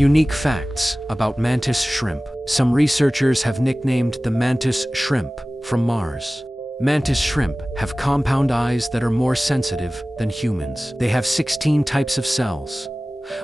Unique facts about mantis shrimp. Some researchers have nicknamed the mantis shrimp from Mars. Mantis shrimp have compound eyes that are more sensitive than humans. They have 16 types of cells,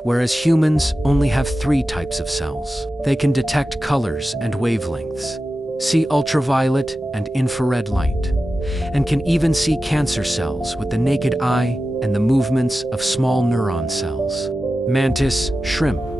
whereas humans only have three types of cells. They can detect colors and wavelengths, see ultraviolet and infrared light, and can even see cancer cells with the naked eye and the movements of small neuron cells. Mantis shrimp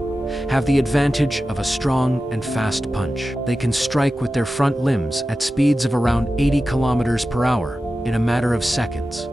have the advantage of a strong and fast punch. They can strike with their front limbs at speeds of around 80 kilometers per hour in a matter of seconds,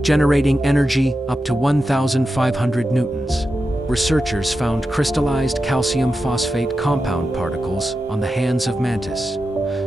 generating energy up to 1,500 newtons. Researchers found crystallized calcium phosphate compound particles on the hands of mantis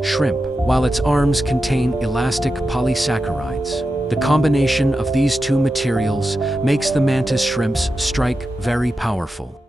shrimp, while its arms contain elastic polysaccharides. The combination of these two materials makes the mantis shrimps strike very powerful.